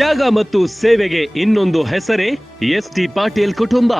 ತ್ಯಾಗ ಮತ್ತು ಸೇವೆಗೆ ಇನ್ನೊಂದು ಹೆಸರೇ ಎಸ್ ಟಿ ಪಾಟೀಲ್ ಕುಟುಂಬ.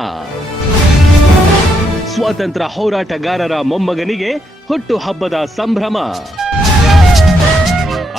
ಸ್ವಾತಂತ್ರ್ಯ ಹೋರಾಟಗಾರರ ಮೊಮ್ಮಗನಿಗೆ ಹುಟ್ಟು ಹಬ್ಬದ ಸಂಭ್ರಮ.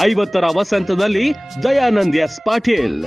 ಐವತ್ತರ ವಸಂತದಲ್ಲಿ ದಯಾನಂದ ಎಸ್ ಪಾಟೀಲ್.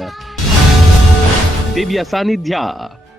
ದಿವ್ಯ ಸಾನ್ನಿಧ್ಯ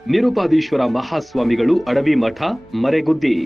ನಿರುಪಾದೀಶ್ವರ ಮಹಾಸ್ವಾಮಿಗಳು ಅಡವಿ ಮಠ, ಮರೆಗುದ್ದಿ.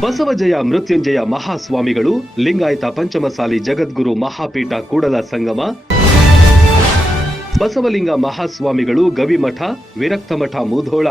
ಬಸವಜಯ ಮೃತ್ಯುಂಜಯ ಮಹಾಸ್ವಾಮಿಗಳು, ಲಿಂಗಾಯತ ಪಂಚಮಸಾಲಿ ಜಗದ್ಗುರು ಮಹಾಪೀಠ ಕೂಡಲ ಸಂಗಮ ಬಸವಲಿಂಗ ಮಹಾಸ್ವಾಮಿಗಳು ಗವಿಮಠ, ವಿರಕ್ತಮಠ ಮುಧೋಳ.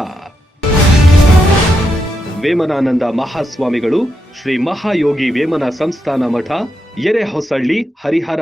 ವೇಮನಾನಂದ ಮಹಾಸ್ವಾಮಿಗಳು ಶ್ರೀ ಮಹಾಯೋಗಿ ವೇಮನ ಸಂಸ್ಥಾನ ಮಠ, ಎರೆಹೊಸಳ್ಳಿ, ಹರಿಹರ.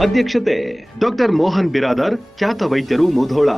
ಅಧ್ಯಕ್ಷತೆ ಡಾಕ್ಟರ್ ಮೋಹನ್ ಬಿರಾದರ್, ಖ್ಯಾತ ವೈದ್ಯರು ಮುಧೋಳ.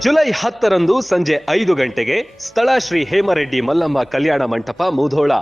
ಜುಲೈ ಹತ್ತರಂದು ಸಂಜೆ ಐದು ಗಂಟೆಗೆ ಸ್ಥಳ ಶ್ರೀ ಹೇಮರೆಡ್ಡಿ ಮಲ್ಲಮ್ಮ ಕಲ್ಯಾಣ ಮಂಟಪ ಮುಧೋಳ.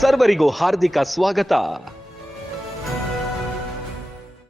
ಸರ್ವರಿಗೂ ಹಾರ್ದಿಕ ಸ್ವಾಗತ.